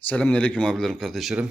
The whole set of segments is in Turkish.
Selamünaleyküm abilerim, kardeşlerim.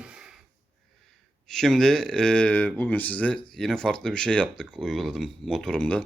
Şimdi e, bugün size yine farklı bir şey yaptık, uyguladım motorumda.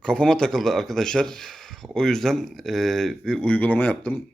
Kafama takıldı arkadaşlar. O yüzden e, bir uygulama yaptım.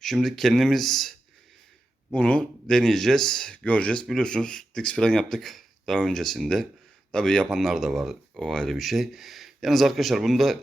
Şimdi kendimiz bunu deneyeceğiz, göreceğiz. Biliyorsunuz Dix fren yaptık daha öncesinde. Tabii yapanlar da var, o ayrı bir şey. Yalnız arkadaşlar bunda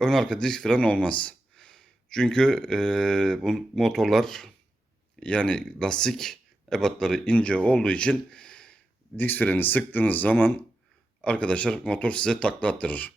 ön arka disk fren olmaz. Çünkü e, bu motorlar yani lastik ebatları ince olduğu için disk freni sıktığınız zaman arkadaşlar motor size takla attırır.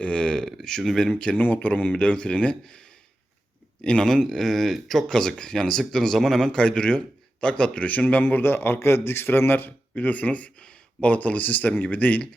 E, şimdi benim kendi motorumun bir de ön freni inanın e, çok kazık. Yani sıktığınız zaman hemen kaydırıyor. Takla attırıyor. Şimdi ben burada arka disk frenler biliyorsunuz balatalı sistem gibi değil.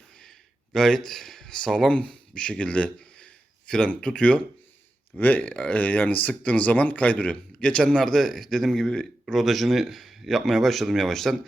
Gayet sağlam bir şekilde fren tutuyor ve e, yani sıktığınız zaman kaydırıyor. Geçenlerde dediğim gibi rodajını yapmaya başladım yavaştan.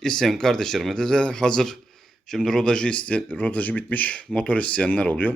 İsteyen kardeşlerime de, de hazır şimdi rodajı iste, rodajı bitmiş motor isteyenler oluyor.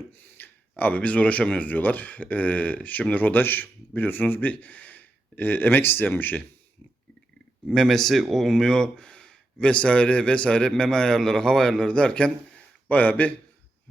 Abi biz uğraşamıyoruz diyorlar. E, şimdi rodaj biliyorsunuz bir e, emek isteyen bir şey. Memesi olmuyor vesaire vesaire meme ayarları hava ayarları derken baya bir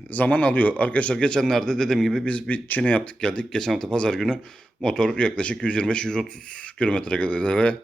zaman alıyor. Arkadaşlar geçenlerde dediğim gibi biz bir Çin'e yaptık geldik. Geçen hafta pazar günü motor yaklaşık 125-130 kilometrelere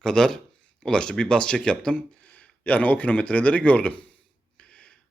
kadar ulaştı. Bir bas çek yaptım. Yani o kilometreleri gördüm.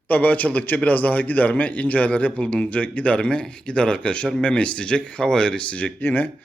Tabi açıldıkça biraz daha gider mi? İnce ayarlar yapıldığınca gider mi? Gider arkadaşlar. Meme isteyecek, hava ayarı isteyecek yine.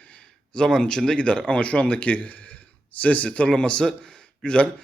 Zaman içinde gider. Ama şu andaki sesi, tırlaması güzel.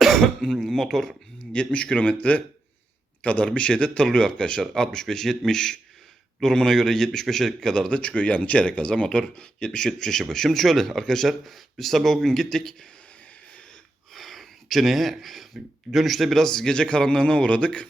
motor 70 kilometre kadar bir şeyde tırlıyor arkadaşlar. 65-70 durumuna göre 75'e kadar da çıkıyor. Yani çeyrek gaza motor 70-75 yapıyor. Şimdi şöyle arkadaşlar biz tabii o gün gittik. Çin'e dönüşte biraz gece karanlığına uğradık.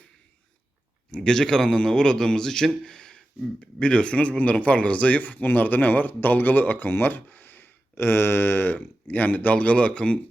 Gece karanlığına uğradığımız için biliyorsunuz bunların farları zayıf. Bunlarda ne var? Dalgalı akım var. Ee, yani dalgalı akım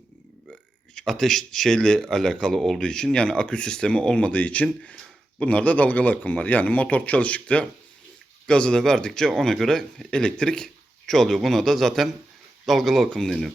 ateş şeyle alakalı olduğu için yani akü sistemi olmadığı için bunlarda dalgalı akım var. Yani motor çalıştıkça gazı da verdikçe ona göre elektrik çoğalıyor. Buna da zaten dalgalı akım deniyor.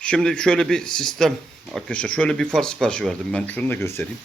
Şimdi şöyle bir sistem arkadaşlar şöyle bir far siparişi verdim ben şunu da göstereyim.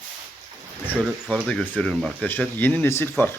Şöyle farı da gösteriyorum arkadaşlar. Yeni nesil far.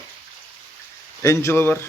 Angel'ı var.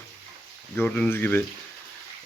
Gördüğünüz gibi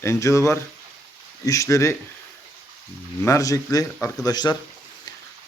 Angel'ı var. İşleri mercekli arkadaşlar.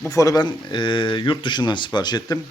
Bu farı ben e, yurt dışından sipariş ettim.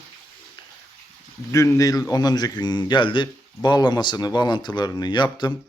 Dün değil ondan önceki gün geldi. Bağlamasını, bağlantılarını yaptım.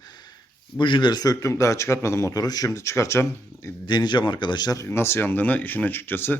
Bujileri söktüm. Daha çıkartmadım motoru. Şimdi çıkartacağım. Deneyeceğim arkadaşlar. Nasıl yandığını işin açıkçası.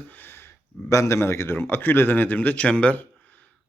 Ben de merak ediyorum. Aküyle denediğimde çember,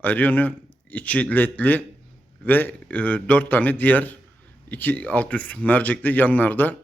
aeryonu, içi ledli ve e, 4 tane diğer iki alt üst mercekli yanlarda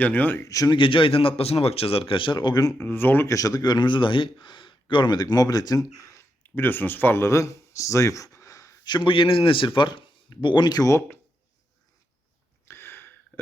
yanıyor. Şimdi gece aydınlatmasına bakacağız arkadaşlar. O gün zorluk yaşadık. Önümüzü dahi görmedik. Mobiletin biliyorsunuz farları zayıf. Şimdi bu yeni nesil far. Bu 12 volt.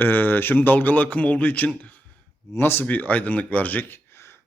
Ee, şimdi dalgalı akım olduğu için nasıl bir aydınlık verecek?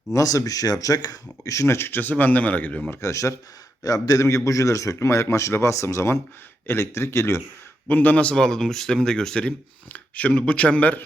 Nasıl bir şey yapacak? İşin açıkçası ben de merak ediyorum arkadaşlar. Ya dediğim gibi bujileri söktüm. Ayak marşıyla bastığım zaman elektrik geliyor. Bunu da nasıl bağladım bu sistemi de göstereyim. Şimdi bu çember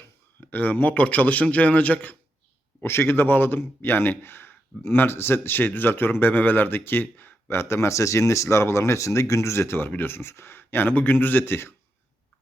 e, motor çalışınca yanacak. O şekilde bağladım. Yani Mercedes şey düzeltiyorum BMW'lerdeki veyahut da Mercedes yeni nesil arabaların hepsinde gündüz eti var biliyorsunuz. Yani bu gündüz eti.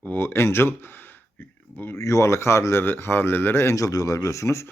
Bu Angel bu yuvarlak harlelere, harlelere Angel diyorlar biliyorsunuz.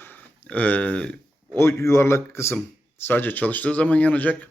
Ee, o yuvarlak kısım sadece çalıştığı zaman yanacak.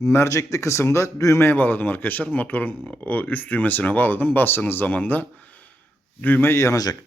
Mercekli kısımda düğmeye bağladım arkadaşlar. Motorun o üst düğmesine bağladım. Bastığınız zaman da düğme yanacak.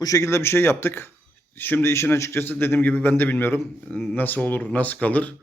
Bu şekilde bir şey yaptık. Şimdi işin açıkçası dediğim gibi ben de bilmiyorum nasıl olur, nasıl kalır.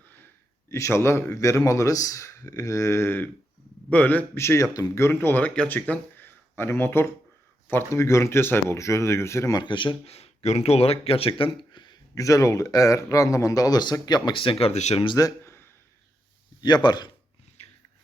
İnşallah verim alırız. Ee, böyle bir şey yaptım. Görüntü olarak gerçekten hani motor farklı bir görüntüye sahip oldu. Şöyle de göstereyim arkadaşlar. Görüntü olarak gerçekten güzel oldu. Eğer randamanda alırsak yapmak isteyen kardeşlerimiz de yapar.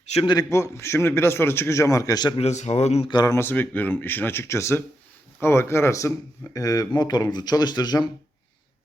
Şimdilik bu. Şimdi biraz sonra çıkacağım arkadaşlar. Biraz havanın kararması bekliyorum işin açıkçası. Hava kararsın. E, motorumuzu çalıştıracağım.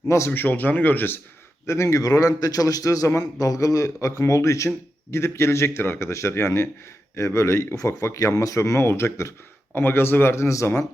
Nasıl bir şey olacağını göreceğiz. Dediğim gibi rolantte çalıştığı zaman dalgalı akım olduğu için gidip gelecektir arkadaşlar. Yani e, böyle ufak ufak yanma sönme olacaktır. Ama gazı verdiğiniz zaman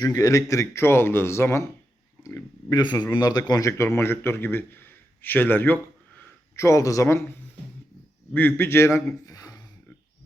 çünkü elektrik çoğaldığı zaman biliyorsunuz bunlarda konjektör, monjektör gibi şeyler yok. Çoğaldığı zaman büyük bir ceyran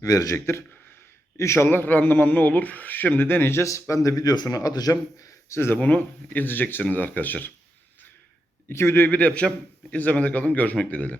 verecektir. İnşallah randımanlı olur. Şimdi deneyeceğiz. Ben de videosunu atacağım. Siz de bunu izleyeceksiniz arkadaşlar. İki videoyu bir yapacağım. İzlemede kalın. Görüşmek dileğiyle.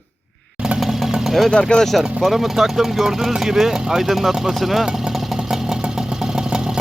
Evet arkadaşlar farımı taktım gördüğünüz gibi aydınlatmasını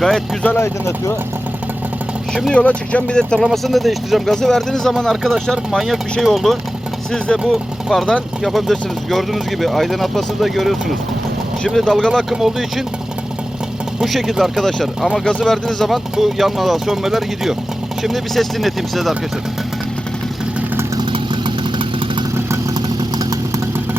gayet güzel aydınlatıyor. Şimdi yola çıkacağım bir de tırlamasını da değiştireceğim. Gazı verdiğiniz zaman arkadaşlar manyak bir şey oldu. Siz de bu fardan yapabilirsiniz. Gördüğünüz gibi aydınlatmasını da görüyorsunuz. Şimdi dalgalı akım olduğu için bu şekilde arkadaşlar. Ama gazı verdiğiniz zaman bu yanmalar, sönmeler gidiyor. Şimdi bir ses dinleteyim size de arkadaşlar.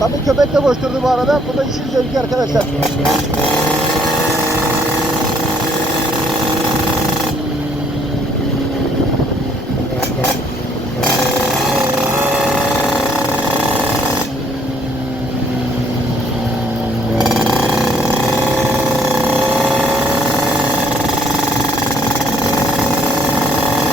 Tabii köpek de koşturdu bu arada. Bu da işin zevki arkadaşlar.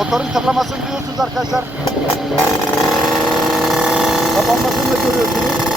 Motorun tırlamasını duyuyorsunuz arkadaşlar. Kapanmasını da görüyorsunuz.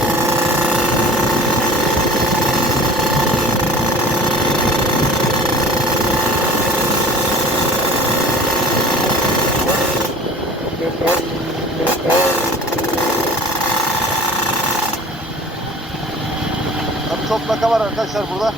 Çok plaka var arkadaşlar burada.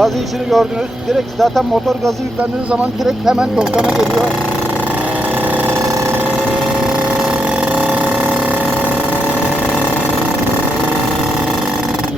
Gazı içini gördünüz. Direkt zaten motor gazı yüklendiğiniz zaman direkt hemen toklama geliyor.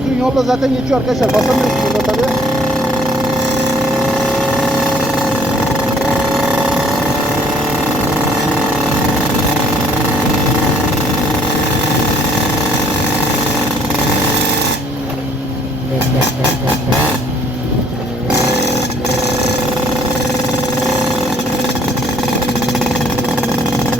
Uzun yolda zaten geçiyor arkadaşlar. Basamıyorsunuz burada tabii.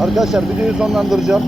Arkadaşlar videoyu sonlandıracağım.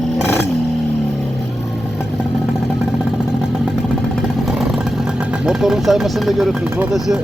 Motorun saymasını da görüyorsunuz. Rodajı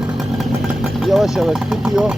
yavaş yavaş tutuyor.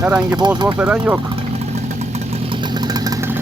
Herhangi bozma falan yok.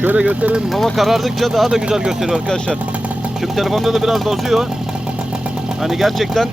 Şöyle gösterelim. Hava karardıkça daha da güzel gösteriyor arkadaşlar. Şimdi telefonda da biraz bozuyor. Hani gerçekten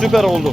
süper oldu.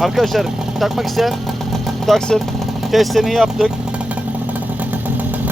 Arkadaşlar takmak isteyen taksın. Testini yaptık.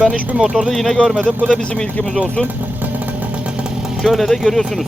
Ben hiçbir motorda yine görmedim. Bu da bizim ilkimiz olsun. Şöyle de görüyorsunuz.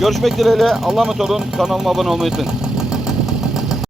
Görüşmek dileğiyle. Allah'a emanet olun. Kanalıma abone olmayı unutmayın.